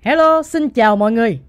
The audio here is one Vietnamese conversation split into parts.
Hello, xin chào mọi người.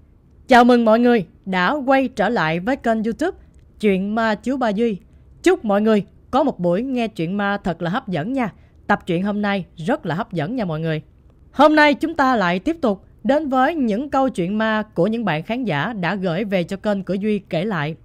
Chào mừng mọi người đã quay trở lại với kênh YouTube Chuyện ma chú Ba Duy. Chúc mọi người có một buổi nghe chuyện ma thật là hấp dẫn nha. Tập truyện hôm nay rất là hấp dẫn nha mọi người. Hôm nay chúng ta lại tiếp tục đến với những câu chuyện ma của những bạn khán giả đã gửi về cho kênh của Duy kể lại.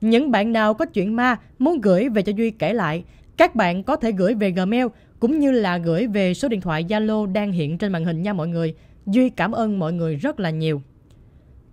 Những bạn nào có chuyện ma muốn gửi về cho Duy kể lại, các bạn có thể gửi về Gmail cũng như là gửi về số điện thoại Zalo đang hiện trên màn hình nha mọi người. Duy cảm ơn mọi người rất là nhiều.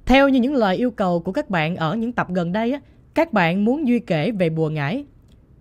Theo như những lời yêu cầu của các bạn ở những tập gần đây, các bạn muốn Duy kể về bùa ngải.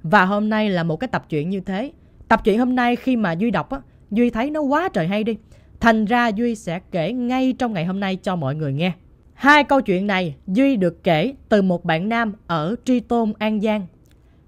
Và hôm nay là một cái tập truyện như thế. Tập truyện hôm nay khi mà Duy đọc, Duy thấy nó quá trời hay đi. Thành ra Duy sẽ kể ngay trong ngày hôm nay cho mọi người nghe. Hai câu chuyện này Duy được kể từ một bạn nam ở Tri Tôn, An Giang.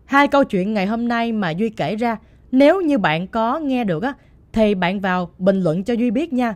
Hai câu chuyện ngày hôm nay mà Duy kể ra, nếu như bạn có nghe được á, thì bạn vào bình luận cho Duy biết nha.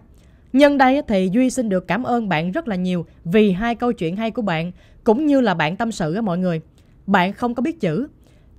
Nhân đây thì Duy xin được cảm ơn bạn rất là nhiều vì hai câu chuyện hay của bạn cũng như là bạn tâm sự á mọi người. Bạn không có biết chữ.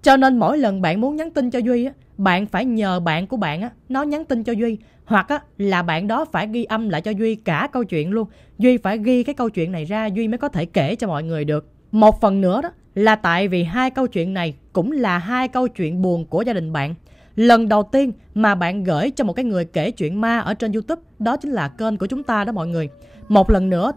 Cho nên mỗi lần bạn muốn nhắn tin cho Duy á, bạn phải nhờ bạn của bạn á, nó nhắn tin cho Duy. Hoặc á, là bạn đó phải ghi âm lại cho Duy cả câu chuyện luôn. Duy phải ghi cái câu chuyện này ra Duy mới có thể kể cho mọi người được. Một phần nữa đó là tại vì hai câu chuyện này cũng là hai câu chuyện buồn của gia đình bạn. Lần đầu tiên mà bạn gửi cho một cái người kể chuyện ma ở trên YouTube, Đó chính là kênh của chúng ta đó mọi người. Một lần nữa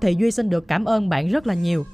thì Duy xin được cảm ơn bạn rất là nhiều.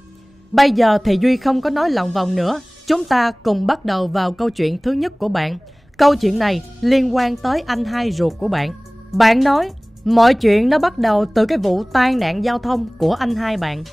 Bây giờ thì Duy không có nói lòng vòng nữa. Chúng ta cùng bắt đầu vào câu chuyện thứ nhất của bạn. Câu chuyện này liên quan tới anh hai ruột của bạn. Bạn nói, Mọi chuyện nó bắt đầu từ cái vụ tai nạn giao thông của anh hai bạn.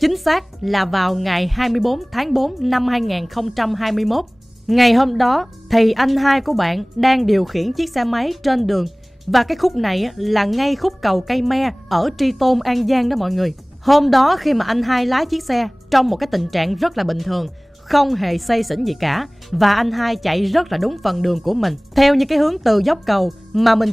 Chính xác là vào ngày 24 tháng 4 năm 2021 Ngày hôm đó thì anh hai của bạn đang điều khiển chiếc xe máy trên đường. Và cái khúc này là ngay khúc cầu cây me ở Tri Tôn An Giang đó mọi người. Hôm đó khi mà anh hai lái chiếc xe, trong một cái tình trạng rất là bình thường, Không hề say xỉn gì cả. Và anh hai chạy rất là đúng phần đường của mình. Theo như cái hướng từ dốc cầu mà mình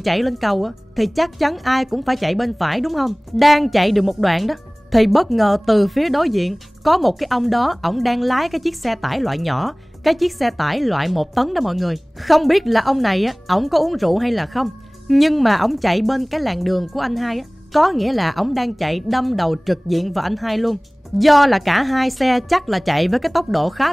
chạy lên cầu á, Thì chắc chắn ai cũng phải chạy bên phải đúng không? Đang chạy được một đoạn đó, Thì bất ngờ từ phía đối diện, Có một cái ông đó, Ổng đang lái cái chiếc xe tải loại nhỏ cái chiếc xe tải loại một tấn đó mọi người. Không biết là ông này á, ổng có uống rượu hay là không. Nhưng mà ổng chạy bên cái làn đường của anh hai á Có nghĩa là ổng đang chạy đâm đầu trực diện vào anh hai luôn. Do là cả hai xe chắc là chạy với cái tốc độ khá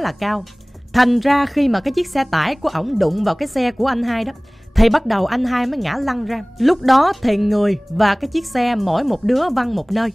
là cao. Thành ra khi mà cái chiếc xe tải của ổng đụng vào cái xe của anh hai đó Thì bắt đầu anh hai mới ngã lăn ra. Lúc đó thì người và cái chiếc xe mỗi một đứa văng một nơi.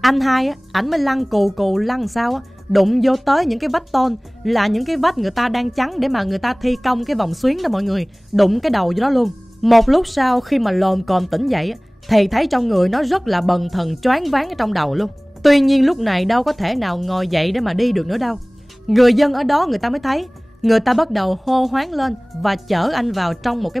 Anh hai á, ảnh mới lăn cù cù lăn sao á đụng vô tới những cái vách tôn là những cái vách người ta đang chắn để mà người ta thi công cái vòng xuyến đó mọi người. Đụng cái đầu vô đó luôn. Một lúc sau khi mà lồm còm tỉnh dậy thì thấy trong người nó rất là bần thần choáng váng ở trong đầu luôn. Tuy nhiên lúc này đâu có thể nào ngồi dậy để mà đi được nữa đâu. Người dân ở đó người ta mới thấy. Người ta bắt đầu hô hoáng lên và chở anh vào trong một cái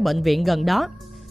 bệnh viện gần đó.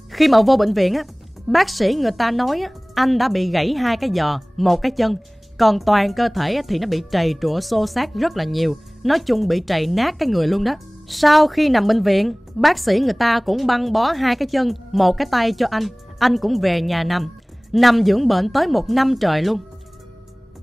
Khi mà vô bệnh viện á bác sĩ người ta nói á, anh đã bị gãy hai cái giò một cái chân còn toàn cơ thể thì nó bị trầy trụa xô xát rất là nhiều. Nói chung bị trầy nát cái người luôn đó. Sau khi nằm bệnh viện, Bác sĩ người ta cũng băng bó hai cái chân, Một cái tay cho anh. Anh cũng về nhà nằm. Nằm dưỡng bệnh tới một năm trời luôn.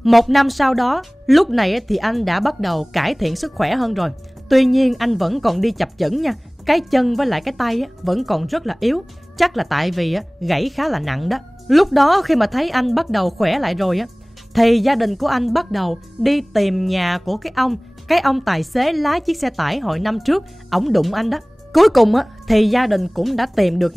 Một năm sau đó, Lúc này thì anh đã bắt đầu cải thiện sức khỏe hơn rồi. Tuy nhiên anh vẫn còn đi chập chững nha. Cái chân với lại cái tay vẫn còn rất là yếu. Chắc là tại vì gãy khá là nặng đó. Lúc đó khi mà thấy anh bắt đầu khỏe lại rồi á thì gia đình của anh bắt đầu đi tìm nhà của cái ông. Cái ông tài xế lái chiếc xe tải hồi năm trước. Ổng đụng anh đó. Cuối cùng á thì gia đình cũng đã tìm được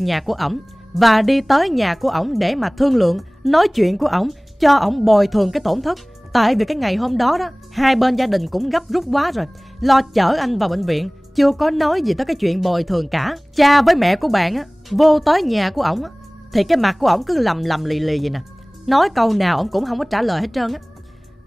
nhà của ổng và đi tới nhà của ổng để mà thương lượng nói chuyện của ổng cho ổng bồi thường cái tổn thất. Tại vì cái ngày hôm đó đó hai bên gia đình cũng gấp rút quá rồi. Lo chở anh vào bệnh viện chưa có nói gì tới cái chuyện bồi thường cả. Cha với mẹ của bạn á vô tới nhà của ổng á thì cái mặt của ổng cứ lầm lầm lì lì vậy nè Nói câu nào ông cũng không có trả lời hết trơn á.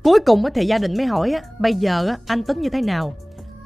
Cuối cùng thì gia đình mới hỏi á, Bây giờ anh tính như thế nào?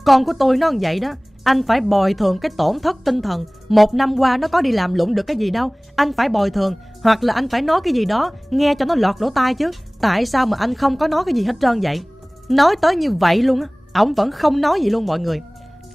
Con của tôi nó như vậy đó, Anh phải bồi thường cái tổn thất tinh thần. Một năm qua nó có đi làm lụng được cái gì đâu, Anh phải bồi thường, Hoặc là anh phải nói cái gì đó, Nghe cho nó lọt lỗ tai chứ. Tại sao mà anh không có nói cái gì hết trơn vậy? Nói tới như vậy luôn á, ổng vẫn không nói gì luôn mọi người.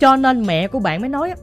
Cho nên mẹ của bạn mới nói á,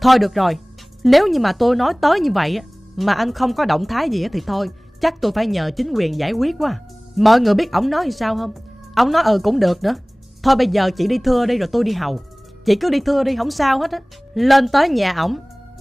Thôi được rồi, Nếu như mà tôi nói tới như vậy Mà anh không có động thái gì thì thôi. Chắc tôi phải nhờ chính quyền giải quyết quá Mọi người biết ổng nói như sao không Ông nói ừ cũng được nữa Thôi bây giờ chị đi thưa đi rồi tôi đi hầu Chị cứ đi thưa đi không sao hết á Lên tới nhà ổng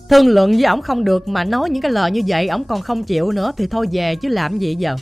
Thương lượng với ổng không được mà nói những cái lời như vậy ổng còn không chịu nữa thì thôi về chứ làm gì giờ.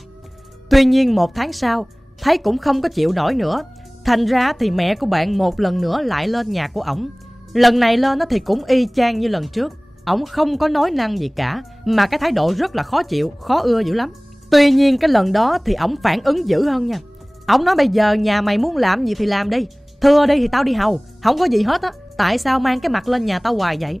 Tuy nhiên một tháng sau, thấy cũng không có chịu nổi nữa. Thành ra thì mẹ của bạn một lần nữa lại lên nhà của ổng. Lần này lên nó thì cũng y chang như lần trước. Ổng không có nói năng gì cả, mà cái thái độ rất là khó chịu, khó ưa dữ lắm. Tuy nhiên cái lần đó thì ổng phản ứng dữ hơn nha. Ổng nói bây giờ nhà mày muốn làm gì thì làm đi. Thưa đi thì tao đi hầu, không có gì hết á. Tại sao mang cái mặt lên nhà tao hoài vậy?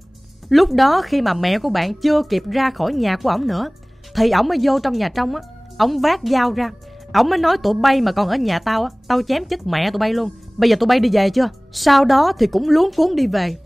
Lúc đó khi mà mẹ của bạn chưa kịp ra khỏi nhà của ổng nữa Thì ổng mới vô trong nhà trong á Ổng vác dao ra Ổng mới nói tụi bay mà còn ở nhà tao á Tao chém chết mẹ tụi bay luôn Bây giờ tụi bay đi về chưa Sau đó thì cũng luống cuốn đi về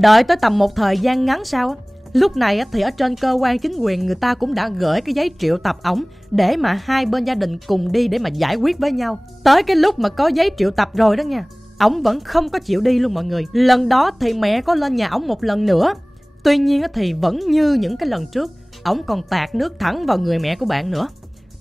Đợi tới tầm một thời gian ngắn sau Lúc này thì ở trên cơ quan chính quyền người ta cũng đã gửi cái giấy triệu tập ổng để mà hai bên gia đình cùng đi để mà giải quyết với nhau. Tới cái lúc mà có giấy triệu tập rồi đó nha, ổng vẫn không có chịu đi luôn mọi người. Lần đó thì mẹ có lên nhà ổng một lần nữa Tuy nhiên thì vẫn như những cái lần trước Ổng còn tạt nước thẳng vào người mẹ của bạn nữa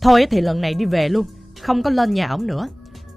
Thôi thì lần này đi về luôn Không có lên nhà ổng nữa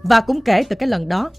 Và cũng kể từ cái lần đó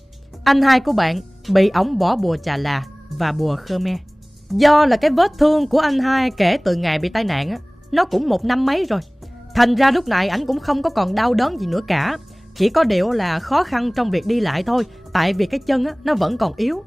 Anh hai của bạn bị ổng bỏ bùa chà là và bùa Khmer. Do là cái vết thương của anh hai kể từ ngày bị tai nạn á Nó cũng một năm mấy rồi. Thành ra lúc này ảnh cũng không có còn đau đớn gì nữa cả. Chỉ có điều là khó khăn trong việc đi lại thôi Tại vì cái chân á, nó vẫn còn yếu.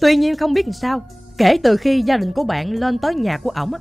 Tuy nhiên không biết làm sao Kể từ khi gia đình của bạn lên tới nhà của ổng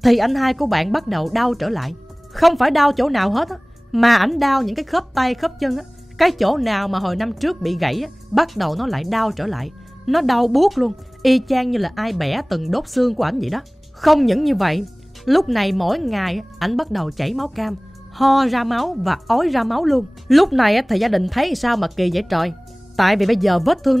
Thì anh hai của bạn bắt đầu đau trở lại. Không phải đau chỗ nào hết á Mà ảnh đau những cái khớp tay khớp chân á. Cái chỗ nào mà hồi năm trước bị gãy á Bắt đầu nó lại đau trở lại. Nó đau buốt luôn. Y chang như là ai bẻ từng đốt xương của ảnh vậy đó. Không những như vậy, Lúc này mỗi ngày ảnh bắt đầu chảy máu cam, Ho ra máu và ói ra máu luôn. Lúc này thì gia đình thấy sao mà kỳ vậy trời? Tại vì bây giờ vết thương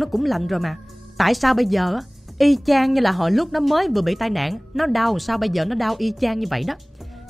nó cũng lành rồi mà. Tại sao bây giờ y chang như là hồi lúc nó mới vừa bị tai nạn, nó đau, sao bây giờ nó đau y chang như vậy đó?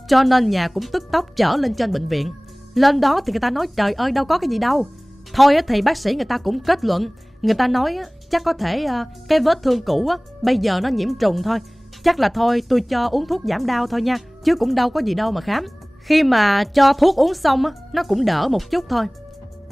Cho nên nhà cũng tức tốc chở lên trên bệnh viện. Lên đó thì người ta nói, trời ơi, đâu có cái gì đâu. Thôi thì bác sĩ người ta cũng kết luận, người ta nói chắc có thể uh, cái vết thương cũ á bây giờ nó nhiễm trùng thôi. Chắc là thôi tôi cho uống thuốc giảm đau thôi nha chứ cũng đâu có gì đâu mà khám. Khi mà cho thuốc uống xong á nó cũng đỡ một chút thôi.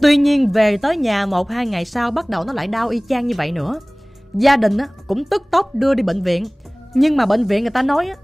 Tuy nhiên về tới nhà một hai ngày sau bắt đầu nó lại đau y chang như vậy nữa. Gia đình á, cũng tức tốc đưa đi bệnh viện. Nhưng mà bệnh viện người ta nói á,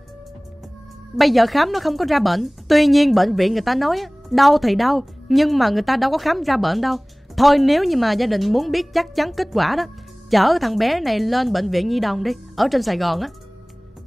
Bây giờ khám nó không có ra bệnh. Tuy nhiên bệnh viện người ta nói á, Đau thì đau Nhưng mà người ta đâu có khám ra bệnh đâu. Thôi nếu như mà gia đình muốn biết chắc chắn kết quả đó Chở thằng bé này lên bệnh viện Nhi Đồng đi, Ở trên Sài Gòn á.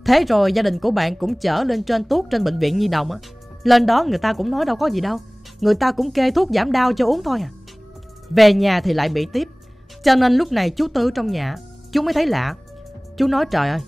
Thế rồi gia đình của bạn cũng chở lên trên tuốt trên bệnh viện Nhi Đồng á. Lên đó người ta cũng nói đâu có gì đâu, Người ta cũng kê thuốc giảm đau cho uống thôi à. Về nhà thì lại bị tiếp, Cho nên lúc này chú Tư trong nhà, Chú mới thấy lạ. Chú nói, trời ơi,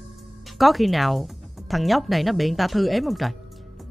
Có khi nào thằng nhóc này nó bị người ta thư ếm không trời?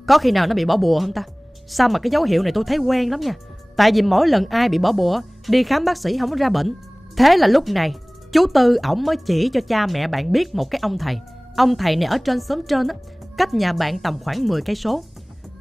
Có khi nào nó bị bỏ bùa không ta? Sao mà cái dấu hiệu này tôi thấy quen lắm nha. Tại vì mỗi lần ai bị bỏ bùa Đi khám bác sĩ không có ra bệnh. Thế là lúc này Chú Tư ổng mới chỉ cho cha mẹ bạn biết một cái ông thầy. Ông thầy này ở trên xóm trên á Cách nhà bạn tầm khoảng 10 cây số.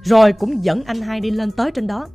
Rồi cũng dẫn anh hai đi lên tới trên đó.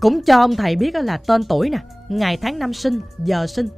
Cũng cho ông thầy biết là tên tuổi nè Ngày tháng năm sinh, giờ sinh.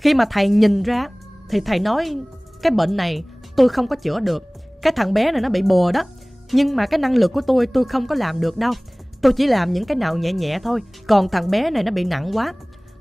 Khi mà thầy nhìn ra thì thầy nói cái bệnh này tôi không có chữa được. Cái thằng bé này nó bị bùa đó. Nhưng mà cái năng lực của tôi tôi không có làm được đâu. Tôi chỉ làm những cái nào nhẹ nhẹ thôi. Còn thằng bé này nó bị nặng quá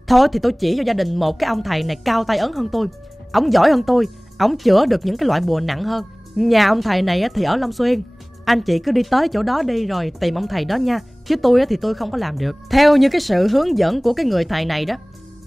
thôi thì tôi chỉ cho gia đình một cái ông thầy này cao tay ấn hơn tôi. Ổng giỏi hơn tôi ổng chữa được những cái loại bùa nặng hơn. Nhà ông thầy này thì ở long xuyên. Anh chị cứ đi tới chỗ đó đi rồi tìm ông thầy đó nha. Chứ tôi thì tôi không có làm được. Theo như cái sự hướng dẫn của cái người thầy này đó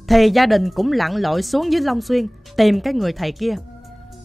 thì gia đình cũng lặn lội xuống dưới long xuyên tìm cái người thầy kia.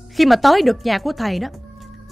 Khi mà tới được nhà của thầy đó,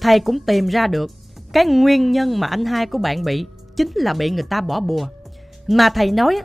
thầy cũng tìm ra được cái nguyên nhân mà anh hai của bạn bị chính là bị người ta bỏ bùa. Mà thầy nói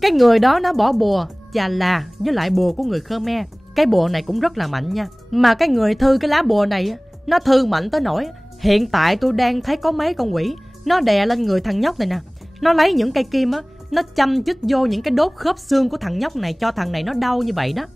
cái người đó nó bỏ bùa chà là với lại bùa của người Khmer. Cái bùa này cũng rất là mạnh nha. Mà cái người thư cái lá bùa này nó thư mạnh tới nỗi hiện tại tôi đang thấy có mấy con quỷ nó đè lên người thằng nhóc này nè. Nó lấy những cây kim á, nó chăm chích vô những cái đốt khớp xương của thằng nhóc này cho thằng này nó đau như vậy đó.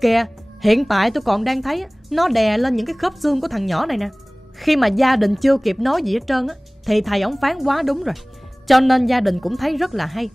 Kìa, hiện tại tôi còn đang thấy nó đè lên những cái khớp xương của thằng nhỏ này nè. Khi mà gia đình chưa kịp nói gì hết trơn á, thì thầy ổng phán quá đúng rồi. Cho nên gia đình cũng thấy rất là hay.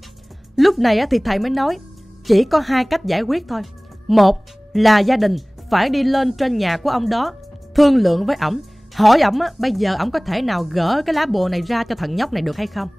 Lúc này thì thầy mới nói, chỉ có hai cách giải quyết thôi. Một là gia đình phải đi lên trên nhà của ông đó, thương lượng với ổng, hỏi ổng bây giờ ổng có thể nào gỡ cái lá bùa này ra cho thằng nhóc này được hay không.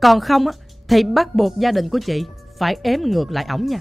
Còn không thì bắt buộc gia đình của chị phải ém ngược lại ổng nha.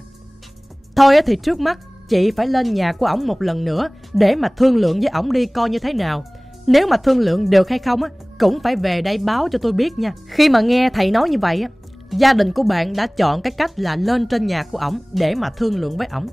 Thôi thì trước mắt chị phải lên nhà của ổng một lần nữa để mà thương lượng với ổng đi coi như thế nào. Nếu mà thương lượng được hay không á Cũng phải về đây báo cho tôi biết nha Khi mà nghe thầy nói như vậy á Gia đình của bạn đã chọn cái cách là lên trên nhà của ổng Để mà thương lượng với ổng.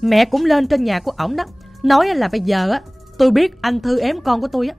Mẹ cũng lên trên nhà của ổng đó. Nói là bây giờ á, Tôi biết anh thư ém con của tôi á.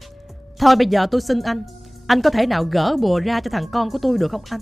Thôi bây giờ tôi xin anh. Anh có thể nào gỡ bùa ra cho thằng con của tôi được không anh?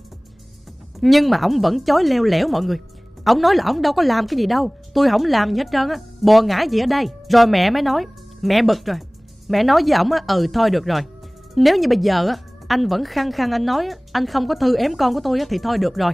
Nhưng mà ổng vẫn chối leo lẻo mọi người. Ổng nói là ổng đâu có làm cái gì đâu. Tôi không làm gì hết trơn á. Bò ngã gì ở đây? Rồi mẹ mới nói. Mẹ bực rồi. Mẹ nói với ổng á Ừ thôi được rồi. Nếu như bây giờ á anh vẫn khăng khăng anh nói Anh không có thư ém con của tôi Thì thôi được rồi.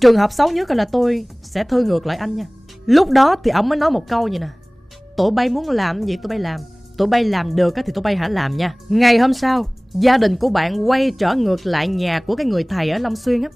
Trường hợp xấu nhất là tôi sẽ thư ngược lại anh nha. Lúc đó thì ổng mới nói một câu vậy nè. Tụi bay muốn làm gì tụi bay làm Tụi bay làm được thì tụi bay hãy làm nha. Ngày hôm sau Gia đình của bạn quay trở ngược lại nhà của cái người thầy ở Long Xuyên á.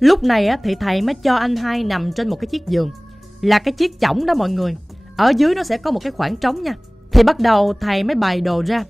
Lúc này á, thì thầy mới cho anh hai nằm trên một cái chiếc giường. Là cái chiếc chõng đó mọi người. Ở dưới nó sẽ có một cái khoảng trống nha. Thì bắt đầu thầy mới bày đồ ra.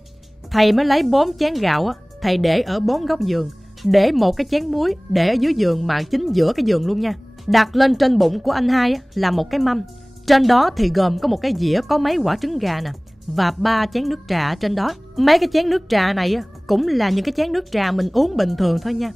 Thầy mới lấy bốn chén gạo á, Thầy để ở bốn góc giường, Để một cái chén muối để ở dưới giường mà chính giữa cái giường luôn nha. Đặt lên trên bụng của anh hai là một cái mâm. Trên đó thì gồm có một cái dĩa có mấy quả trứng gà nè Và ba chén nước trà trên đó. Mấy cái chén nước trà này cũng là những cái chén nước trà mình uống bình thường thôi nha.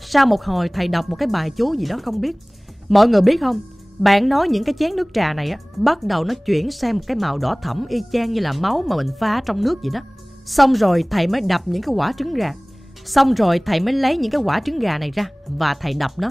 Sau một hồi thầy đọc một cái bài chú gì đó không biết. Mọi người biết không? Bạn nói những cái chén nước trà này á Bắt đầu nó chuyển sang một cái màu đỏ thẫm Y chang như là máu mà mình pha trong nước vậy đó. Xong rồi thầy mới đập những cái quả trứng gà. Xong rồi thầy mới lấy những cái quả trứng gà này ra Và thầy đập nó.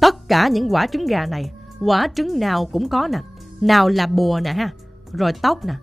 Tất cả những quả trứng gà này, Quả trứng nào cũng có nè. Nào là bùa nè ha, Rồi tóc nè.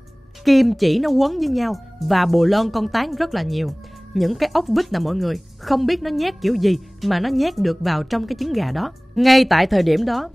Kim chỉ nó quấn với nhau Và bồ lon con tán rất là nhiều. Những cái ốc vít nè mọi người, Không biết nó nhét kiểu gì Mà nó nhét được vào trong cái trứng gà đó. Ngay tại thời điểm đó,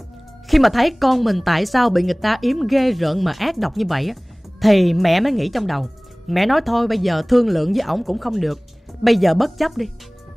Khi mà thấy con mình tại sao bị người ta yếm ghê rợn mà ác độc như vậy á, Thì mẹ mới nghĩ trong đầu Mẹ nói thôi bây giờ thương lượng với ổng cũng không được. Bây giờ bất chấp đi.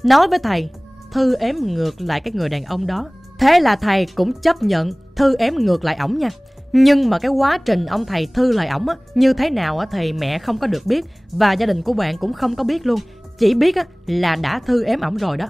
Nói với thầy Thư ém ngược lại cái người đàn ông đó. Thế là thầy cũng chấp nhận Thư ém ngược lại ổng nha. Nhưng mà cái quá trình ông thầy thư lại ổng á như thế nào á thì mẹ không có được biết và gia đình của bạn cũng không có biết luôn. Chỉ biết á, là đã thư ém ổng rồi đó.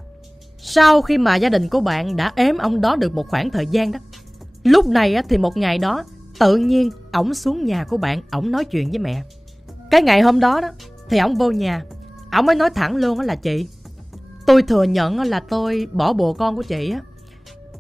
Sau khi mà gia đình của bạn đã ém ông đó được một khoảng thời gian đó Lúc này á, thì một ngày đó Tự nhiên ổng xuống nhà của bạn Ổng nói chuyện với mẹ. Cái ngày hôm đó đó Thì ổng vô nhà Ổng mới nói thẳng luôn á là chị Tôi thừa nhận là tôi bỏ bùa con của chị á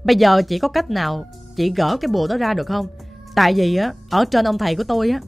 Bây giờ chị có cách nào Chị gỡ cái bùa đó ra được không Tại vì á Ở trên ông thầy của tôi á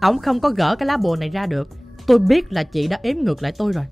Ổng không có gỡ cái lá bùa này ra được Tôi biết là chị đã ếm ngược lại tôi rồi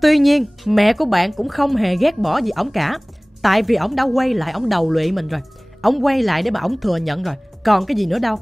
Tuy nhiên, mẹ của bạn cũng không hề ghét bỏ gì ổng cả. Tại vì ổng đã quay lại ổng đầu lụy mình rồi. Ổng quay lại để mà ổng thừa nhận rồi. Còn cái gì nữa đâu.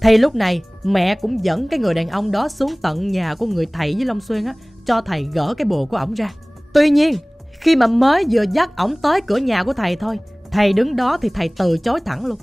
Thì lúc này, mẹ cũng dẫn cái người đàn ông đó xuống tận nhà của người thầy với Long Xuyên á, cho thầy gỡ cái bùa của ổng ra. Tuy nhiên, khi mà mới vừa dắt ổng tới cửa nhà của thầy thôi, thầy đứng đó thì thầy từ chối thẳng luôn.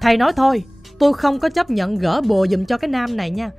Thầy nói thôi, tôi không có chấp nhận gỡ bùa dùm cho cái nam này nha.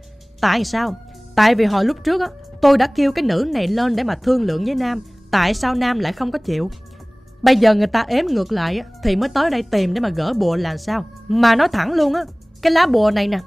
Tại sao? Tại vì hồi lúc trước á, Tôi đã kêu cái nữ này lên để mà thương lượng với Nam Tại sao Nam lại không có chịu Bây giờ người ta ếm ngược lại Thì mới tới đây tìm để mà gỡ bùa làm sao Mà nói thẳng luôn á cái lá bùa này nè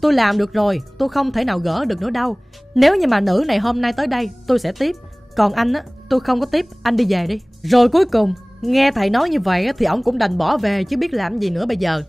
Tôi làm được rồi Tôi không thể nào gỡ được nữa đâu Nếu như mà nữ này hôm nay tới đây Tôi sẽ tiếp Còn anh á Tôi không có tiếp Anh đi về đi Rồi cuối cùng Nghe thầy nói như vậy Thì ông cũng đành bỏ về Chứ biết làm gì nữa bây giờ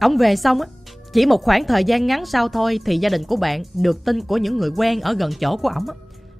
Ông về xong á chỉ một khoảng thời gian ngắn sau thôi thì gia đình của bạn được tin của những người quen ở gần chỗ của ổng.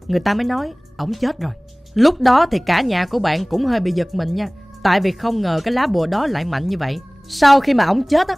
Người ta mới nói ổng chết rồi. Lúc đó thì cả nhà của bạn cũng hơi bị giật mình nha. Tại vì không ngờ cái lá bùa đó lại mạnh như vậy. Sau khi mà ổng chết á,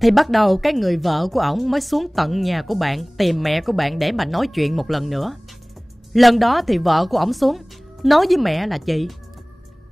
thì bắt đầu cái người vợ của ổng mới xuống tận nhà của bạn tìm mẹ của bạn để mà nói chuyện một lần nữa. Lần đó thì vợ của ổng xuống nói với mẹ là chị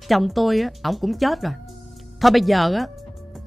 chồng tôi á, ổng cũng chết rồi. Thôi bây giờ á,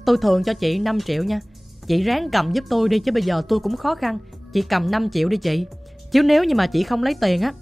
tôi thường cho chị 5 triệu nha. Chị ráng cầm giúp tôi đi chứ bây giờ tôi cũng khó khăn Chị cầm 5 triệu đi chị Chứ nếu như mà chị không lấy tiền á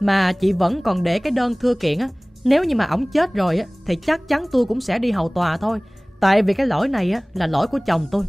Mà chị vẫn còn để cái đơn thưa kiện á Nếu như mà ổng chết rồi á Thì chắc chắn tôi cũng sẽ đi hầu tòa thôi Tại vì cái lỗi này á là lỗi của chồng tôi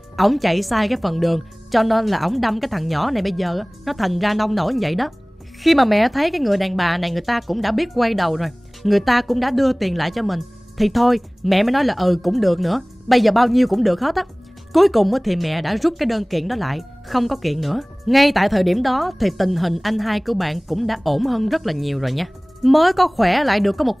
Ổng chạy sai cái phần đường, Cho nên là ổng đâm cái thằng nhỏ này bây giờ Nó thành ra nông nổi như vậy đó. Khi mà mẹ thấy cái người đàn bà này, người ta cũng đã biết quay đầu rồi, Người ta cũng đã đưa tiền lại cho mình, Thì thôi, mẹ mới nói là ừ cũng được nữa, Bây giờ bao nhiêu cũng được hết á. Cuối cùng thì mẹ đã rút cái đơn kiện đó lại, Không có kiện nữa. Ngay tại thời điểm đó thì tình hình anh hai của bạn cũng đã ổn hơn rất là nhiều rồi nha. Mới có khỏe lại được có một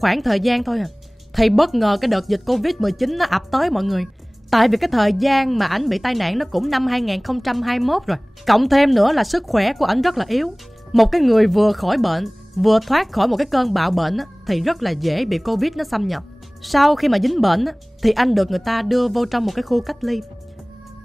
khoảng thời gian thôi à. Thì bất ngờ cái đợt dịch Covid-19 nó ập tới mọi người Tại vì cái thời gian mà ảnh bị tai nạn nó cũng năm 2021 rồi. Cộng thêm nữa là sức khỏe của ảnh rất là yếu. Một cái người vừa khỏi bệnh Vừa thoát khỏi một cái cơn bạo bệnh á, Thì rất là dễ bị Covid nó xâm nhập. Sau khi mà dính bệnh á, Thì anh được người ta đưa vô trong một cái khu cách ly.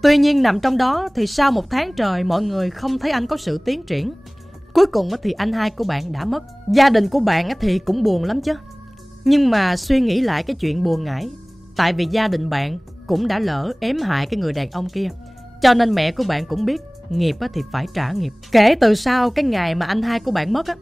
Tuy nhiên nằm trong đó Thì sau một tháng trời mọi người không thấy anh có sự tiến triển. Cuối cùng thì anh hai của bạn đã mất. Gia đình của bạn thì cũng buồn lắm chứ. Nhưng mà suy nghĩ lại cái chuyện buồn ngãi Tại vì gia đình bạn cũng đã lỡ ém hại cái người đàn ông kia. Cho nên mẹ của bạn cũng biết, Nghiệp thì phải trả nghiệp. Kể từ sau cái ngày mà anh hai của bạn mất á,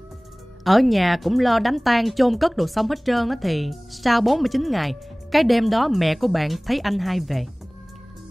Ở nhà cũng lo đám tang chôn cất đồ xong hết trơn á Thì sau 49 ngày, Cái đêm đó mẹ của bạn thấy anh hai về.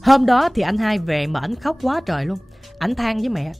Hôm đó thì anh hai về mà ảnh khóc quá trời luôn. Ảnh than với mẹ.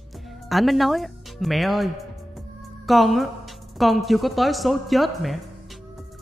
Ảnh mới nói, Mẹ ơi, Con á, Con chưa có tới số chết mẹ.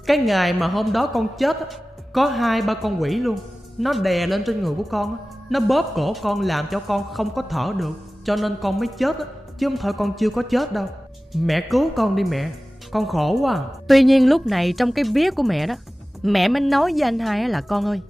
Cái ngày mà hôm đó con chết á, Có hai ba con quỷ luôn. Nó đè lên trên người của con á. Nó bóp cổ con làm cho con không có thở được. Cho nên con mới chết á. Chứ không thôi con chưa có chết đâu. Mẹ cứu con đi mẹ. Con khổ quá à. Tuy nhiên lúc này trong cái vía của mẹ đó Mẹ mới nói với anh hai là con ơi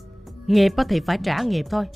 Nghiệp thì phải trả nghiệp thôi.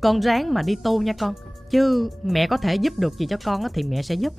Con ráng mà đi tu nha con. Chứ mẹ có thể giúp được gì cho con thì mẹ sẽ giúp.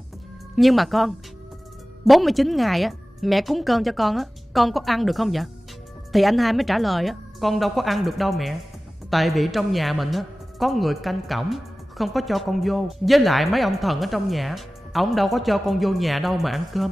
Nhưng mà con 49 ngày á Mẹ cúng cơm cho con á Con có ăn được không vậy? Thì anh hai mới trả lời á. Con đâu có ăn được đâu mẹ Tại vì trong nhà mình á Có người canh cổng Không có cho con vô. Với lại mấy ông thần ở trong nhà Ông đâu có cho con vô nhà đâu mà ăn cơm.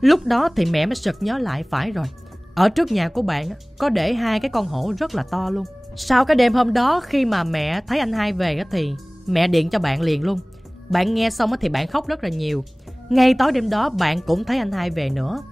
Lúc đó thì mẹ mới sực nhớ lại phải rồi. Ở trước nhà của bạn á, có để hai cái con hổ rất là to luôn. Sau cái đêm hôm đó khi mà mẹ thấy anh hai về á, thì mẹ điện cho bạn liền luôn. Bạn nghe xong á, thì bạn khóc rất là nhiều. Ngay tối đêm đó bạn cũng thấy anh hai về nữa.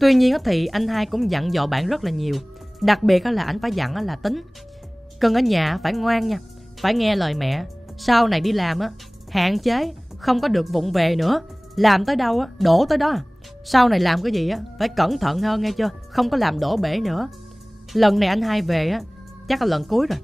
Tuy nhiên thì anh hai cũng dặn dò bạn rất là nhiều. Đặc biệt là anh phải dặn là tính. Cần ở nhà phải ngoan nha, Phải nghe lời mẹ Sau này đi làm á, Hạn chế, Không có được vụng về nữa Làm tới đâu á, Đổ tới đó. À. Sau này làm cái gì á, Phải cẩn thận hơn nghe chưa, Không có làm đổ bể nữa Lần này anh hai về á, Chắc là lần cuối rồi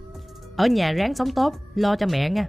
Ở nhà ráng sống tốt, Lo cho mẹ nha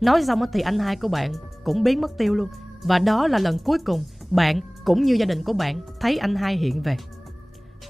Nói xong thì anh hai của bạn Cũng biến mất tiêu luôn và đó là lần cuối cùng bạn cũng như gia đình của bạn thấy anh hai hiện về.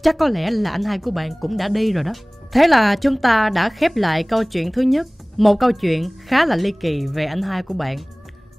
Chắc có lẽ là anh hai của bạn cũng đã đi rồi đó. Thế là chúng ta đã khép lại câu chuyện thứ nhất, một câu chuyện khá là ly kỳ về anh hai của bạn.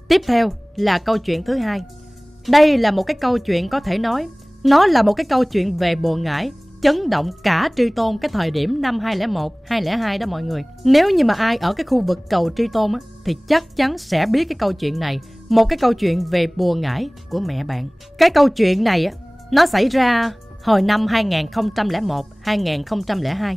Tiếp theo là câu chuyện thứ hai. Đây là một cái câu chuyện có thể nói, nó là một cái câu chuyện về bồ ngải, chấn động cả Tri Tôn cái thời điểm năm 2001, 2002 đó mọi người. Nếu như mà ai ở cái khu vực cầu Tri Tôn á, thì chắc chắn sẽ biết cái câu chuyện này một cái câu chuyện về bùa ngải của mẹ bạn. Cái câu chuyện này á, nó xảy ra hồi năm 2001, 2002.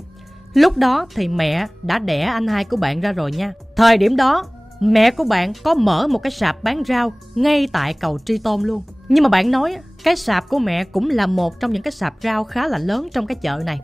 Lúc đó thì mẹ đã đẻ anh hai của bạn ra rồi nha. Thời điểm đó, mẹ của bạn có mở một cái sạp bán rau ngay tại cầu Tri Tôn luôn. Nhưng mà bạn nói cái sạp của mẹ cũng là một trong những cái sạp rau khá là lớn trong cái chợ này.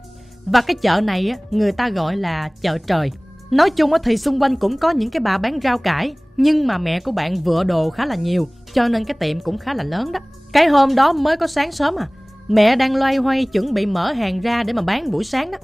Và cái chợ này người ta gọi là chợ trời. Nói chung thì xung quanh cũng có những cái bà bán rau cải Nhưng mà mẹ của bạn vựa đồ khá là nhiều Cho nên cái tiệm cũng khá là lớn đó Cái hôm đó mới có sáng sớm à Mẹ đang loay hoay chuẩn bị mở hàng ra để mà bán buổi sáng đó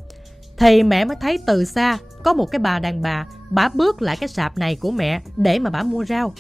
thì mẹ mới thấy từ xa Có một cái bà đàn bà Bà bước lại cái sạp này của mẹ Để mà bà mua rau.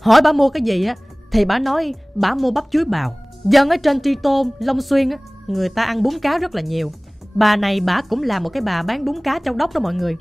Hỏi bà mua cái gì á Thì bà nói bà mua bắp chuối bào. Dân ở trên Tri Tôn, Long Xuyên á Người ta ăn bún cá rất là nhiều. Bà này bà cũng là một cái bà bán bún cá châu đốc đó mọi người.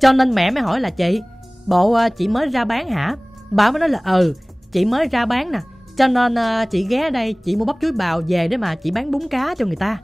Cho nên mẹ mới hỏi là chị Bộ ờ, chị mới ra bán hả? Bà mới nói là ừ Chị mới ra bán nè. Cho nên ờ, chị ghé đây chị mua bắp chuối bào về để mà chị bán bún cá cho người ta.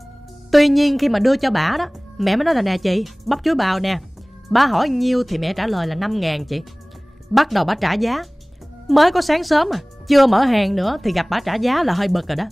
Tuy nhiên khi mà đưa cho bà đó Mẹ mới nói là nè chị Bắp chuối bào nè. Bà hỏi nhiêu thì mẹ trả lời là 5 ngàn chị. Bắt đầu bà trả giá. Mới có sáng sớm à Chưa mở hàng nữa thì gặp bà trả giá là hơi bực rồi đó.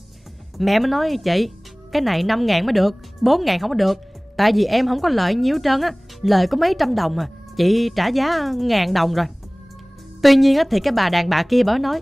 Mẹ mới nói chị Cái này 5 ngàn mới được 4 ngàn không có được. Tại vì em không có lợi nhiêu trơn á Lời có mấy trăm đồng à. Chị trả giá ngàn đồng rồi. Tuy nhiên á, thì cái bà đàn bà kia bà nói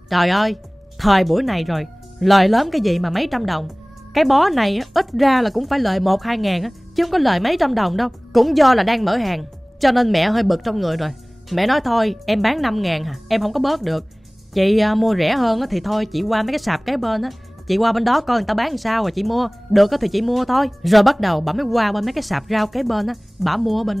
Trời ơi Thời buổi này rồi Lời lớn cái gì mà mấy trăm đồng. Cái bó này ít ra là cũng phải lời một hai ngàn á, Chứ không có lời mấy trăm đồng đâu. Cũng do là đang mở hàng Cho nên mẹ hơi bực trong người rồi. Mẹ nói thôi em bán 5 ngàn hả? Em không có bớt được. Chị à, mua rẻ hơn thì thôi chị qua mấy cái sạp cái bên á. Chị qua bên đó coi người ta bán làm sao rồi chị mua. Được thì chị mua thôi. Rồi bắt đầu bà mới qua bên mấy cái sạp rau kế bên á Bà mua ở bên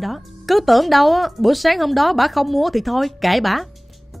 đó. Cứ tưởng đâu á Buổi sáng hôm đó bà không mua thì thôi kệ bà.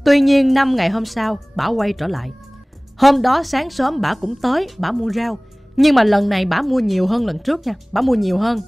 Tuy nhiên năm ngày hôm sau Bà quay trở lại. Hôm đó sáng sớm bà cũng tới Bà mua rau. Nhưng mà lần này bà mua nhiều hơn lần trước nha. Bà mua nhiều hơn.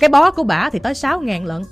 Cái bó của bà thì tới 6 ngàn lận.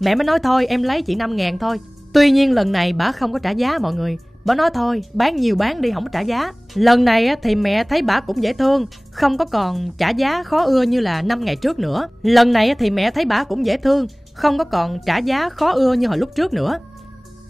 Mẹ mới nói thôi em lấy chỉ 5 ngàn thôi. Tuy nhiên lần này bà không có trả giá mọi người. Bà nói thôi bán nhiều bán đi không có trả giá. Lần này thì mẹ thấy bà cũng dễ thương. Không có còn trả giá khó ưa như là năm ngày trước nữa. Lần này thì mẹ thấy bà cũng dễ thương. Không có còn trả giá khó ưa như hồi lúc trước nữa.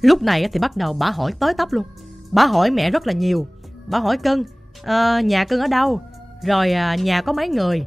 Lúc này thì bắt đầu bà hỏi tới tấp luôn. Bà hỏi mẹ rất là nhiều. Bà hỏi cưng à, ờ, Nhà cưng ở đâu? Rồi à, nhà có mấy người?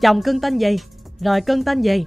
Chồng cưng tên gì? Rồi cưng tên gì?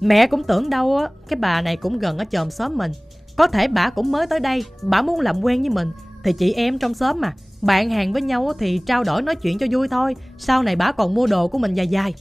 Mẹ cũng tưởng đâu á Cái bà này cũng gần ở chòm xóm mình. Có thể bà cũng mới tới đây Bà muốn làm quen với mình. Thì chị em trong xóm mà Bạn hàng với nhau thì trao đổi nói chuyện cho vui thôi. Sau này bà còn mua đồ của mình dài dài.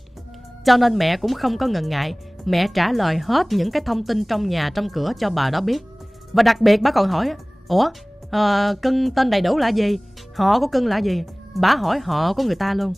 Cho nên mẹ cũng không có ngần ngại. Mẹ trả lời hết những cái thông tin trong nhà trong cửa cho bà đó biết. Và đặc biệt bà còn hỏi Ủa à, cưng tên đầy đủ là gì? Họ của cưng là gì? Bà hỏi họ của người ta luôn.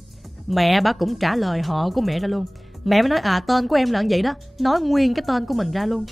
Mẹ bà cũng trả lời họ của mẹ ra luôn. Mẹ mới nói à tên của em là vậy đó. Nói nguyên cái tên của mình ra luôn.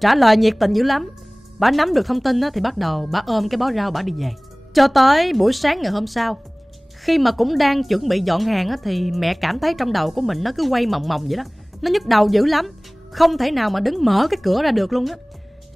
Trả lời nhiệt tình dữ lắm. Bà nắm được thông tin á, thì bắt đầu bà ôm cái bó rau bà đi về. Cho tới buổi sáng ngày hôm sau Khi mà cũng đang chuẩn bị dọn hàng á, Thì mẹ cảm thấy trong đầu của mình nó cứ quay mòng mòng vậy đó. Nó nhức đầu dữ lắm. Không thể nào mà đứng mở cái cửa ra được luôn á.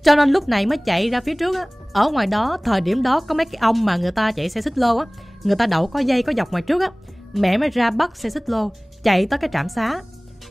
Cho nên lúc này mới chạy ra phía trước á. Ở ngoài đó, thời điểm đó có mấy cái ông mà người ta chạy xe xích lô á. Người ta đậu có dây, có dọc ngoài trước á. Mẹ mới ra bắt xe xích lô, Chạy tới cái trạm xá.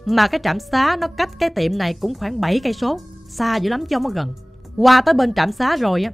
Mà cái trạm xá nó cách cái tiệm này cũng khoảng 7 cây số, Xa dữ lắm chứ không có gần. Qua tới bên trạm xá rồi á,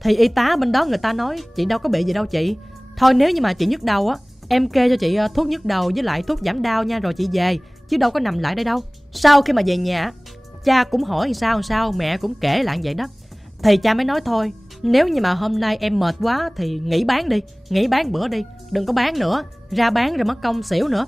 Thì y tá bên đó người ta nói, Chị đâu có bị gì đâu chị. Thôi nếu như mà chị nhức đầu á, Em kê cho chị ờ, thuốc nhức đầu với lại thuốc giảm đau nha, Rồi chị về, Chứ đâu có nằm lại đây đâu. Sau khi mà về nhà Cha cũng hỏi sao sao, Mẹ cũng kể lại vậy đó. Thì cha mới nói thôi nếu như mà hôm nay em mệt quá Thì nghỉ bán đi, Nghỉ bán bữa đi, Đừng có bán nữa, Ra bán rồi mất công xỉu nữa.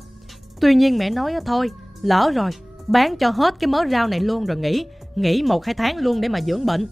Tuy nhiên mẹ nói thôi, Lỡ rồi, Bán cho hết cái mớ rau này luôn rồi nghỉ Nghỉ một hai tháng luôn để mà dưỡng bệnh.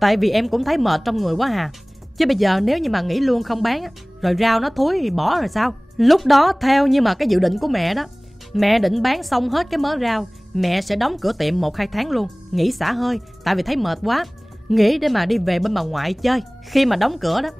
Tại vì em cũng thấy mệt trong người quá hà. Chứ bây giờ nếu như mà nghỉ luôn không bán Rồi rau nó thối thì bỏ rồi sao? Lúc đó theo như mà cái dự định của mẹ đó, Mẹ định bán xong hết cái mớ rau, Mẹ sẽ đóng cửa tiệm một hai tháng luôn, Nghỉ xả hơi, Tại vì thấy mệt quá. Nghỉ để mà đi về bên bà ngoại chơi. Khi mà đóng cửa đó,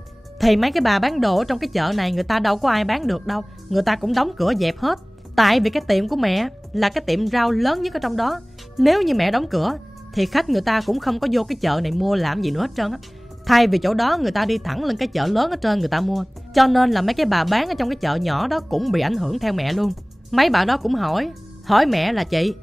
Thì mấy cái bà bán đồ ở trong cái chợ này, Người ta đâu có ai bán được đâu. Người ta cũng đóng cửa dẹp hết. Tại vì cái tiệm của mẹ là cái tiệm rau lớn nhất ở trong đó. Nếu như mẹ đóng cửa, Thì khách người ta cũng không có vô cái chợ này mua làm gì nữa hết trơn á. Thay vì chỗ đó, người ta đi thẳng lên cái chợ lớn ở trên người ta mua. Cho nên là mấy cái bà bán ở trong cái chợ nhỏ đó cũng bị ảnh hưởng theo mẹ luôn. Mấy bà đó cũng hỏi Hỏi mẹ là chị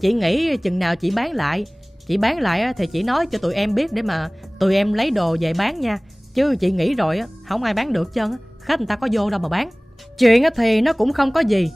Chị nghĩ chừng nào chị bán lại? Chị bán lại thì chị nói cho tụi em biết để mà tụi em lấy đồ về bán nha. Chứ chị nghĩ rồi không ai bán được chân Khách người ta có vô đâu mà bán. Chuyện thì nó cũng không có gì.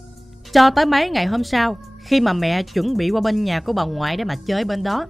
Cho tới mấy ngày hôm sau, Khi mà mẹ chuẩn bị qua bên nhà của bà ngoại để mà chơi bên đó.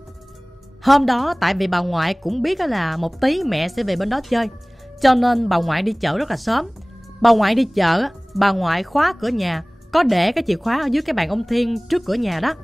Hôm đó, tại vì bà ngoại cũng biết là một tí mẹ sẽ về bên đó chơi, Cho nên bà ngoại đi chợ rất là sớm. Bà ngoại đi chợ Bà ngoại khóa cửa nhà, Có để cái chìa khóa ở dưới cái bàn ông Thiên trước cửa nhà đó.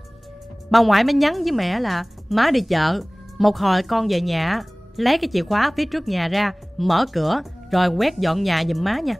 Bà ngoại mới nhắn với mẹ là, Má đi chợ. Một hồi con về nhà, Lấy cái chìa khóa phía trước nhà ra, Mở cửa, Rồi quét dọn nhà giùm má nha.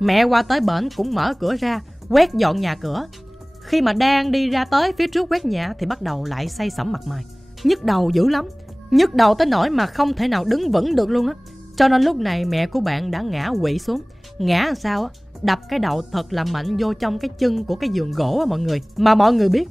Mẹ qua tới bển cũng mở cửa ra, quét dọn nhà cửa. Khi mà đang đi ra tới phía trước quét nhà thì bắt đầu lại say sẩm mặt mày. Nhức đầu dữ lắm, nhức đầu tới nỗi mà không thể nào đứng vững được luôn á. Cho nên lúc này mẹ của bạn đã ngã quỵ xuống. Ngã làm sao á? Đập cái đầu thật là mạnh vô trong cái chân của cái giường gỗ á mọi người. Mà mọi người biết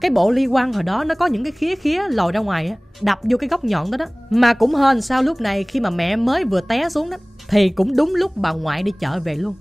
cái bộ ly quan hồi đó nó có những cái khía khía lòi ra ngoài á, đập vô cái góc nhọn đó đó. Mà cũng hên sao lúc này khi mà mẹ mới vừa té xuống đó, thì cũng đúng lúc bà ngoại đi chợ về luôn.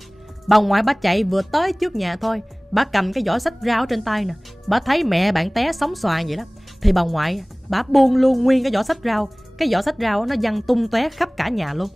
Bà ngoại bà chạy vừa tới trước nhà thôi, Bà cầm cái giỏ sách rau trên tay nè, Bà thấy mẹ bạn té sóng xoài vậy đó. Thì bà ngoại, bà buông luôn nguyên cái giỏ sách rau, Cái giỏ sách rau nó văng tung tóe khắp cả nhà luôn.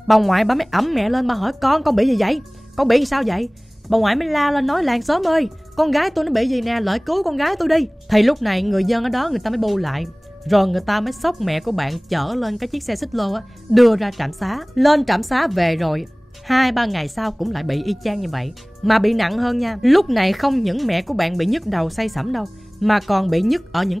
Bà ngoại bà mới ẩm mẹ lên, Bà hỏi, con con bị gì vậy? Con bị sao vậy? Bà ngoại mới la lên nói, làng xóm ơi con gái tôi nó bị gì nè? Lợi cứu con gái tôi đi. Thì lúc này người dân ở đó người ta mới bu lại. Rồi người ta mới xốc mẹ của bạn chở lên cái chiếc xe xích lô á, đưa ra trạm xá. Lên trạm xá về rồi, hai, ba ngày sau cũng lại bị y chang như vậy. Mà bị nặng hơn nha, lúc này không những mẹ của bạn bị nhức đầu say sẩm đâu, mà còn bị nhức ở những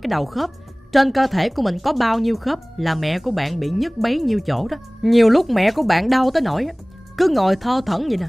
cái đầu khớp. Trên cơ thể của mình có bao nhiêu khớp là mẹ của bạn bị nhức bấy nhiêu chỗ đó. Nhiều lúc mẹ của bạn đau tới nỗi cứ ngồi thơ thẩn vậy nè.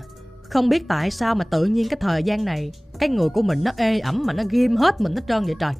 Không biết tại sao mà tự nhiên cái thời gian này cái người của mình nó ê ẩm mà nó ghim hết mình hết trơn vậy trời.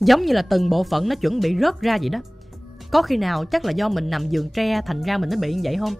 Giống như là từng bộ phận nó chuẩn bị rớt ra vậy đó. Có khi nào chắc là do mình nằm giường tre thành ra mình nó bị như vậy không?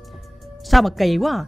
Sao mà kỳ quá à?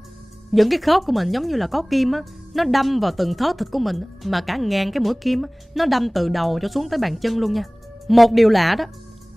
Những cái khớp của mình giống như là có kim á, nó đâm vào từng thớ thịt của mình mà cả ngàn cái mũi kim á, nó đâm từ đầu cho xuống tới bàn chân luôn nha. Một điều lạ đó,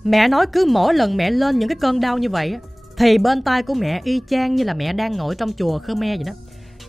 mẹ nói cứ mỗi lần mẹ lên những cái cơn đau như vậy á, Thì bên tai của mẹ y chang như là mẹ đang ngồi trong chùa Khmer vậy đó.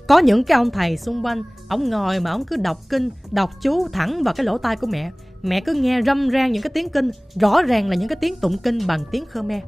Có những cái ông thầy xung quanh, Ông ngồi mà ông cứ đọc kinh, Đọc chú thẳng vào cái lỗ tai của mẹ. Mẹ cứ nghe râm ran những cái tiếng kinh, Rõ ràng là những cái tiếng tụng kinh bằng tiếng Khmer.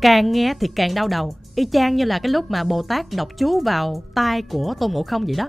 Càng nghe thì càng đau đầu, Y chang như là cái lúc mà Bồ Tát đọc chú vào tai của Tôn Ngộ Không vậy đó.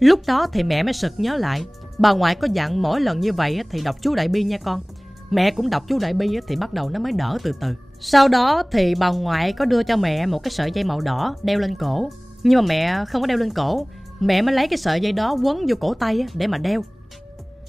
Lúc đó thì mẹ mới sực nhớ lại, Bà ngoại có dặn mỗi lần như vậy thì đọc chú Đại Bi nha con. Mẹ cũng đọc chú Đại Bi thì bắt đầu nó mới đỡ từ từ. Sau đó thì bà ngoại có đưa cho mẹ một cái sợi dây màu đỏ đeo lên cổ. Nhưng mà mẹ không có đeo lên cổ. Mẹ mới lấy cái sợi dây đó quấn vô cổ tay để mà đeo.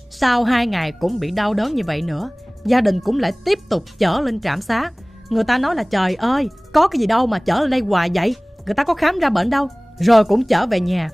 Sau hai ngày cũng bị đau đớn như vậy nữa, Gia đình cũng lại tiếp tục chở lên trạm xá. Người ta nói là, trời ơi, Có cái gì đâu mà chở lên đây hoài vậy? Người ta có khám ra bệnh đâu. Rồi cũng chở về nhà.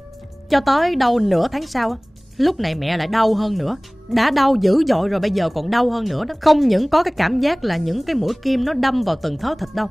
Cho tới đâu nửa tháng sau Lúc này mẹ lại đau hơn nữa. Đã đau dữ dội rồi, bây giờ còn đau hơn nữa đó. Không những có cái cảm giác là những cái mũi kim nó đâm vào từng thớ thịt đâu.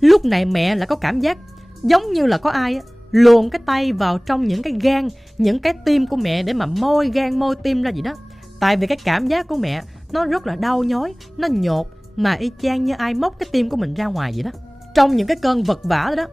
Lúc này mẹ lại có cảm giác Giống như là có ai luồn cái tay vào trong những cái gan những cái tim của mẹ để mà môi gan môi tim ra gì đó. Tại vì cái cảm giác của mẹ nó rất là đau nhói nó nhột mà y chang như ai móc cái tim của mình ra ngoài vậy đó. Trong những cái cơn vật vã đó,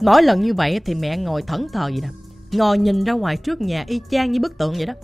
mỗi lần như vậy thì mẹ ngồi thẫn thờ vậy nè ngồi nhìn ra ngoài trước nhà y chang như bức tượng vậy đó.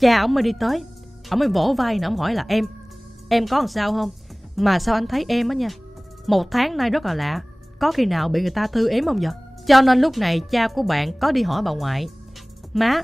Cha ông mới đi tới ông mới vỗ vai nè ông hỏi là em em có làm sao không? Mà sao anh thấy em á nha một tháng nay rất là lạ có khi nào bị người ta thư ếm không vậy? Cho nên lúc này cha của bạn có đi hỏi bà ngoại, Má,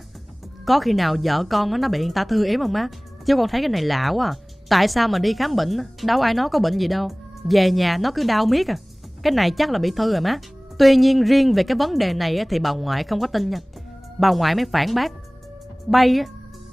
Có khi nào vợ con nó bị người ta thư yếm không má? Chứ con thấy cái này lạ quá à. Tại sao mà đi khám bệnh Đâu ai nói có bệnh gì đâu. Về nhà nó cứ đau miết à. Cái này chắc là bị thư rồi má. Tuy nhiên riêng về cái vấn đề này thì bà ngoại không có tin nha. Bà ngoại mới phản bác, Bay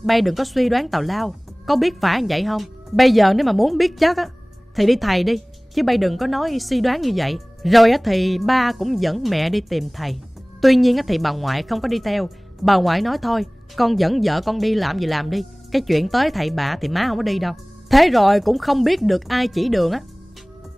Bay đừng có suy đoán tào lao. Có biết phải vậy không? Bây giờ nếu mà muốn biết chắc á, Thì đi thầy đi, Chứ bay đừng có nói suy đoán như vậy rồi thì ba cũng dẫn mẹ đi tìm thầy. Tuy nhiên thì bà ngoại không có đi theo. Bà ngoại nói thôi, Con dẫn vợ con đi làm gì làm đi. Cái chuyện tới thầy bà thì má không có đi đâu. Thế rồi cũng không biết được ai chỉ đường á.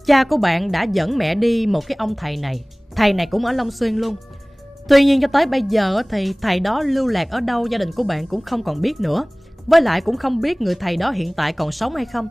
Cha của bạn đã dẫn mẹ đi một cái ông thầy này. Thầy này cũng ở Long Xuyên luôn. Tuy nhiên cho tới bây giờ thì thầy đó lưu lạc ở đâu gia đình của bạn cũng không còn biết nữa. Với lại cũng không biết người thầy đó hiện tại còn sống hay không.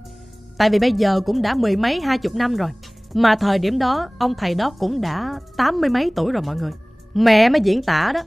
Tại vì bây giờ cũng đã mười mấy, hai chục năm rồi mà thời điểm đó, Ông thầy đó cũng đã tám mươi mấy tuổi rồi mọi người. Mẹ mới diễn tả đó.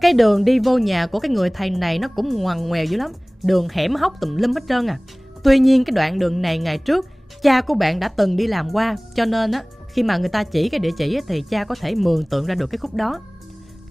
Cái đường đi vô nhà của cái người thầy này Nó cũng ngoằn ngoèo dữ lắm. Đường hẻm hóc tùm lum hết trơn à. Tuy nhiên cái đoạn đường này ngày trước, Cha của bạn đã từng đi làm qua. Cho nên á, khi mà người ta chỉ cái địa chỉ Thì cha có thể mường tượng ra được cái khúc đó.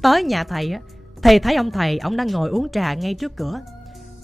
Tới nhà thầy á Thì thấy ông thầy, Ông đang ngồi uống trà ngay trước cửa.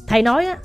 Thầy nói á,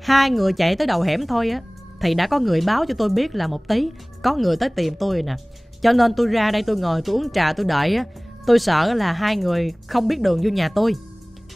Hai người chạy tới đầu hẻm thôi á. Thì đã có người báo cho tôi biết là một tí có người tới tìm tôi nè. Cho nên tôi ra đây tôi ngồi tôi uống trà tôi đợi á. Tôi sợ là hai người không biết đường vô nhà tôi.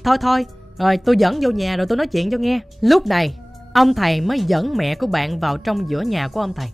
Thôi thôi rồi tôi dẫn vô nhà rồi tôi nói chuyện cho nghe. Lúc này ông thầy mới dẫn mẹ của bạn vào trong giữa nhà của ông thầy.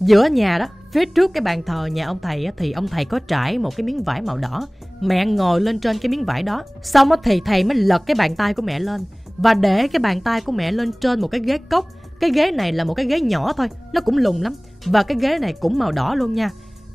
Giữa nhà đó phía trước cái bàn thờ nhà ông thầy á, thì ông thầy có trải một cái miếng vải màu đỏ. Mẹ ngồi lên trên cái miếng vải đó. Xong á thì thầy mới lật cái bàn tay của mẹ lên và để cái bàn tay của mẹ lên trên một cái ghế cốc cái ghế này là một cái ghế nhỏ thôi, nó cũng lùn lắm. Và cái ghế này cũng màu đỏ luôn nha.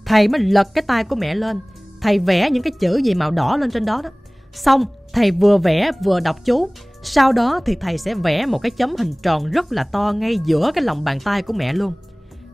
Thầy mới lật cái tay của mẹ lên. Thầy vẽ những cái chữ gì màu đỏ lên trên đó đó. Xong, thầy vừa vẽ vừa đọc chú. Sau đó thì thầy sẽ vẽ một cái chấm hình tròn rất là to ngay giữa cái lòng bàn tay của mẹ luôn.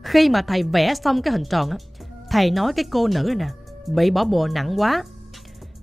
Khi mà thầy vẽ xong cái hình tròn á, Thầy nói cái cô nữ này nè, Bị bỏ bùa nặng quá.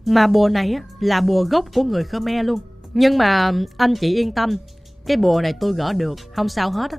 Mà bùa này á là bùa gốc của người Khmer luôn. Nhưng mà anh chị yên tâm cái bùa này tôi gỡ được, Không sao hết á.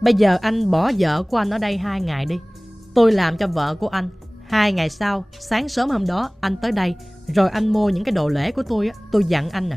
Bây giờ anh bỏ vợ của anh ở đây hai ngày đi. Tôi làm cho vợ của anh. Hai ngày sau, Sáng sớm hôm đó, anh tới đây. Rồi anh mua những cái đồ lễ của tôi á. Tôi dặn anh nè.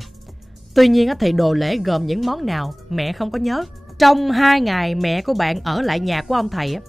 Tuy nhiên á thì đồ lễ gồm những món nào, Mẹ không có nhớ. Trong hai ngày mẹ của bạn ở lại nhà của ông thầy á,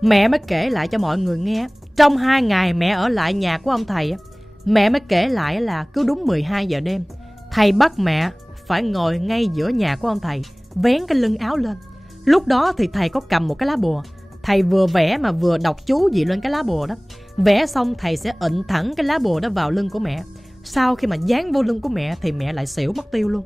Mẹ mới kể lại cho mọi người nghe. Trong hai ngày mẹ ở lại nhà của ông thầy á, Mẹ mới kể lại là cứ đúng 12 giờ đêm, Thầy bắt mẹ phải ngồi ngay giữa nhà của ông thầy, Vén cái lưng áo lên. Lúc đó thì thầy có cầm một cái lá bùa. Thầy vừa vẽ mà vừa đọc chú gì lên cái lá bùa đó. Vẽ xong thầy sẽ ịnh thẳng cái lá bùa đó vào lưng của mẹ. Sau khi mà dán vô lưng của mẹ thì mẹ lại xỉu mất tiêu luôn.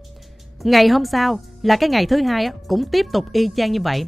Ngày hôm sau là cái ngày thứ hai cũng tiếp tục y chang như vậy.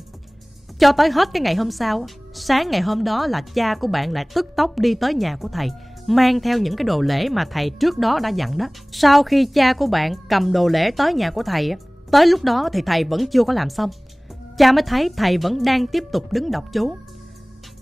Cho tới hết cái ngày hôm sau Sáng ngày hôm đó là cha của bạn lại tức tốc đi tới nhà của thầy. Mang theo những cái đồ lễ mà thầy trước đó đã dặn đó. Sau khi cha của bạn cầm đồ lễ tới nhà của thầy á, Tới lúc đó thì thầy vẫn chưa có làm xong. Cha mới thấy thầy vẫn đang tiếp tục đứng đọc chú.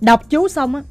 Đọc chú xong á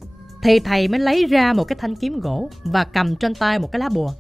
Thì thầy mới lấy ra một cái thanh kiếm gỗ Và cầm trên tay một cái lá bùa.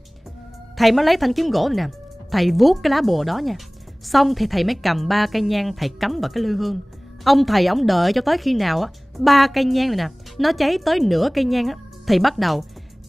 Thầy mới lấy thanh kiếm gỗ này nè Thầy vuốt cái lá bùa đó nha. Xong thì thầy mới cầm ba cây nhang Thầy cắm vào cái lư hương. Ông thầy ông đợi cho tới khi nào á ba cây nhang này nè Nó cháy tới nửa cây nhang á Thì bắt đầu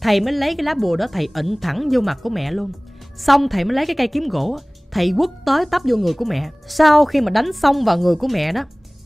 Thầy mới lấy cái lá bùa đó, thầy ịnh thẳng vô mặt của mẹ luôn. Xong thầy mới lấy cái cây kiếm gỗ Thầy quất tới tấp vô người của mẹ. Sau khi mà đánh xong vào người của mẹ đó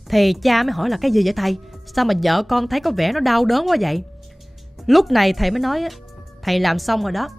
Thì cha mới hỏi là cái gì vậy thầy? Sao mà vợ con thấy có vẻ nó đau đớn quá vậy? Lúc này thầy mới nói Thầy làm xong rồi đó.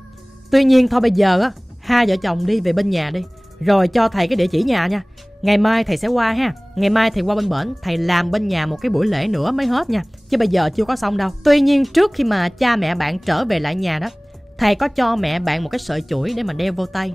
Tuy nhiên thôi bây giờ á, Hai vợ chồng đi về bên nhà đi, Rồi cho thầy cái địa chỉ nhà nha. Ngày mai thầy sẽ qua ha. Ngày mai thầy qua bên bển, Thầy làm bên nhà một cái buổi lễ nữa mới hết nha. Chứ bây giờ chưa có xong đâu. Tuy nhiên trước khi mà cha mẹ bạn trở về lại nhà đó, Thầy có cho mẹ bạn một cái sợi chuỗi để mà đeo vô tay.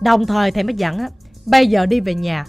Đồng thời thầy mới dặn á, Bây giờ đi về nhà,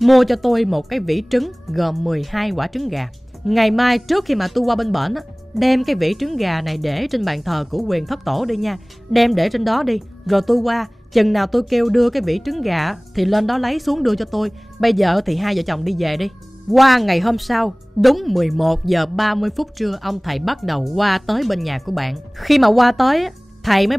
Mua cho tôi một cái vỉ trứng gồm 12 quả trứng gà. Ngày mai trước khi mà tôi qua bên bển á, Đem cái vỉ trứng gà này để trên bàn thờ của quyền thất tổ đi nha. Đem để trên đó đi, Rồi tôi qua Chừng nào tôi kêu đưa cái vỉ trứng gà Thì lên đó lấy xuống đưa cho tôi. Bây giờ thì hai vợ chồng đi về đi. Qua ngày hôm sau, Đúng 11 giờ 30 phút trưa, Ông thầy bắt đầu qua tới bên nhà của bạn. Khi mà qua tới, Thầy mới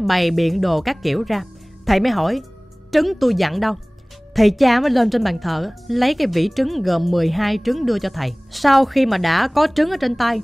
bày biện đồ các kiểu ra. Thầy mới hỏi, Trứng tôi dặn đâu? Thầy cha mới lên trên bàn thờ, Lấy cái vỉ trứng gồm 12 trứng đưa cho thầy. Sau khi mà đã có trứng ở trên tay,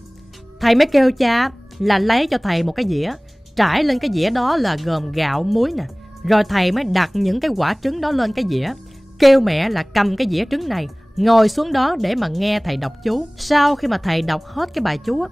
Thầy mới kêu cha là lấy cho thầy một cái dĩa. Trải lên cái dĩa đó là gồm gạo, muối nè rồi thầy mới đặt những cái quả trứng đó lên cái dĩa Kêu mẹ là cầm cái dĩa trứng này Ngồi xuống đó để mà nghe thầy đọc chú Sau khi mà thầy đọc hết cái bài chú á,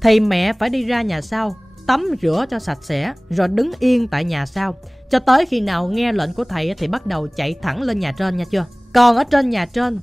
Thì mẹ phải đi ra nhà sau Tắm rửa cho sạch sẽ Rồi đứng yên tại nhà sau Cho tới khi nào nghe lệnh của thầy Thì bắt đầu chạy thẳng lên nhà trên nha chưa Còn ở trên nhà trên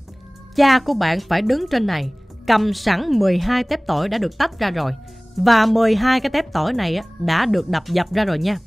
Cha của bạn phải đứng trên này cầm sẵn 12 tép tỏi đã được tách ra rồi. Và 12 cái tép tỏi này đã được đập dập ra rồi nha.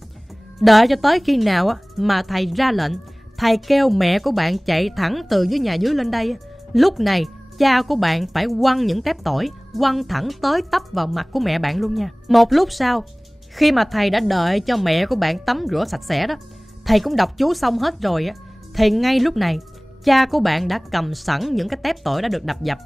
Đợi cho tới khi nào mà thầy ra lệnh, thầy kêu mẹ của bạn chạy thẳng từ dưới nhà dưới lên đây. Lúc này, cha của bạn phải quăng những tép tỏi, quăng thẳng tới tấp vào mặt của mẹ bạn luôn nha. Một lúc sau, khi mà thầy đã đợi cho mẹ của bạn tắm rửa sạch sẽ đó, thầy cũng đọc chú xong hết rồi á, thì ngay lúc này, cha của bạn đã cầm sẵn những cái tép tỏi đã được đập dập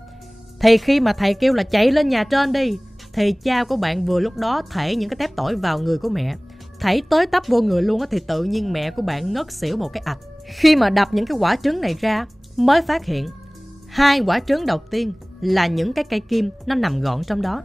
thì khi mà thầy kêu là chạy lên nhà trên đi Thì cha của bạn vừa lúc đó thể những cái tép tỏi vào người của mẹ Thảy tới tấp vô người luôn á Thì tự nhiên mẹ của bạn ngất xỉu một cái ạch. Khi mà đập những cái quả trứng này ra Mới phát hiện Hai quả trứng đầu tiên là những cái cây kim Nó nằm gọn trong đó.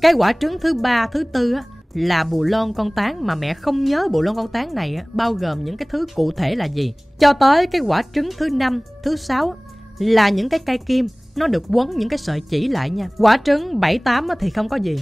Cái quả trứng thứ ba, thứ tư á là bù lon con tán mà mẹ không nhớ bù lon con tán này á, bao gồm những cái thứ cụ thể là gì. Cho tới cái quả trứng thứ năm, thứ sáu là những cái cây kim nó được quấn những cái sợi chỉ lại nha. Quả trứng 7, 8 thì không có gì.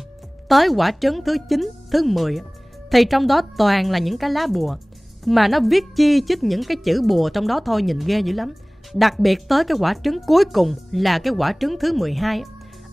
Tới quả trứng thứ 9, thứ 10 thì trong đó toàn là những cái lá bùa. Mà nó viết chi chích những cái chữ bùa trong đó thôi, nhìn ghê dữ lắm. Đặc biệt tới cái quả trứng cuối cùng là cái quả trứng thứ 12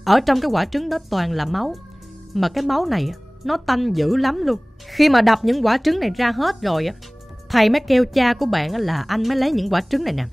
ở trong cái quả trứng đó toàn là máu. Mà cái máu này nó tanh dữ lắm luôn. Khi mà đập những quả trứng này ra hết rồi thầy mới kêu cha của bạn là anh mới lấy những quả trứng này nè.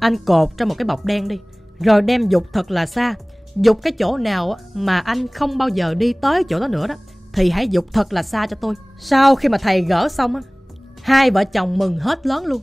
Anh cột trong một cái bọc đen đi, rồi đem dục thật là xa. Dục cái chỗ nào mà anh không bao giờ đi tới chỗ đó nữa đó. Thì hãy dục thật là xa cho tôi. Sau khi mà thầy gỡ xong á, Hai vợ chồng mừng hết lớn luôn.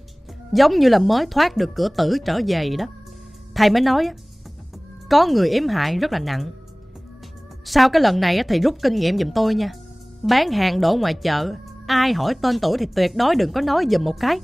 Giống như là mới thoát được cửa tử trở về đó. Thầy mới nói Có người yếm hại rất là nặng. Sau cái lần này thì rút kinh nghiệm giùm tôi nha. Bán hàng đổ ngoài chợ, Ai hỏi tên tuổi thì tuyệt đối đừng có nói giùm một cái.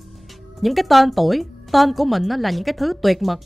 Những cái tên tuổi, Tên của mình nó là những cái thứ tuyệt mật.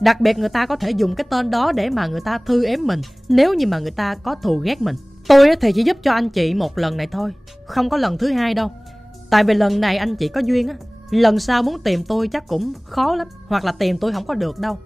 Đặc biệt người ta có thể dùng cái tên đó để mà người ta thư ếm mình, Nếu như mà người ta có thù ghét mình. Tôi thì chỉ giúp cho anh chị một lần này thôi Không có lần thứ hai đâu. Tại vì lần này anh chị có duyên á Lần sau muốn tìm tôi chắc cũng khó lắm Hoặc là tìm tôi không có được đâu.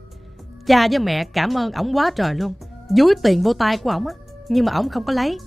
Cha với mẹ cảm ơn ổng quá trời luôn Dúi tiền vô tay của ổng á Nhưng mà ổng không có lấy.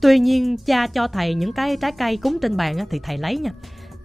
Tuy nhiên cha cho thầy những cái trái cây cúng trên bàn á, thì thầy lấy nha.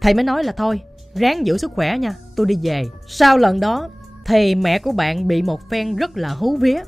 Thầy mới nói là thôi Ráng giữ sức khỏe nha Tôi đi về. Sau lần đó thì mẹ của bạn bị một phen rất là hú vía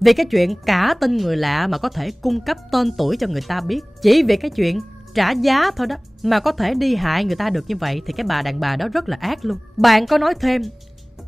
vì cái chuyện cả tên người lạ mà có thể cung cấp tên tuổi cho người ta biết, chỉ vì cái chuyện trả giá thôi đó, mà có thể đi hại người ta được như vậy thì cái bà đàn bà đó rất là ác luôn. Bạn có nói thêm,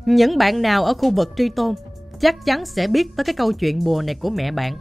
những bạn nào ở khu vực tri tôn chắc chắn sẽ biết tới cái câu chuyện bùa này của mẹ bạn.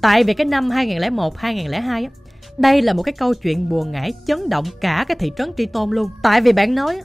Tại vì cái năm 2001 2002 đây là một cái câu chuyện bùa ngải chấn động cả cái thị trấn tri tôn luôn. Tại vì bạn nói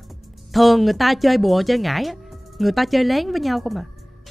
thường người ta chơi bùa chơi ngải người ta chơi lén với nhau không à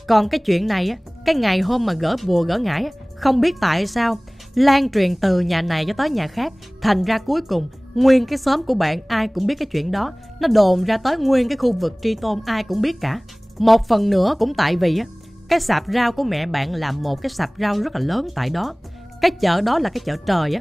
còn cái chuyện này á cái ngày hôm mà gỡ bùa gỡ ngải á không biết tại sao lan truyền từ nhà này cho tới nhà khác. Thành ra cuối cùng, nguyên cái xóm của bạn ai cũng biết cái chuyện đó. Nó đồn ra tới nguyên cái khu vực tri tôn ai cũng biết cả. Một phần nữa cũng tại vì á, cái sạp rau của mẹ bạn là một cái sạp rau rất là lớn tại đó. Cái chợ đó là cái chợ trời á.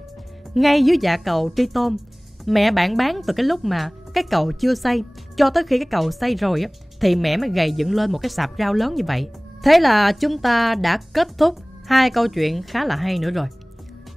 Ngay dưới dạ cầu tri tôn, mẹ bạn bán từ cái lúc mà cái cầu chưa xây cho tới khi cái cầu xây rồi á thì mẹ mới gầy dựng lên một cái sạp rau lớn như vậy. Thế là chúng ta đã kết thúc hai câu chuyện khá là hay nữa rồi.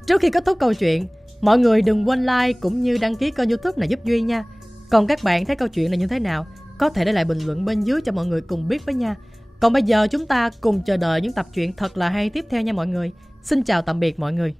Trước khi kết thúc câu chuyện, mọi người đừng quên like cũng như đăng ký kênh youtube này giúp Duy nha. Còn các bạn thấy câu chuyện này như thế nào? Có thể để lại bình luận bên dưới cho mọi người cùng biết với nha. Còn bây giờ chúng ta cùng chờ đợi những tập truyện thật là hay tiếp theo nha mọi người. Xin chào tạm biệt mọi người.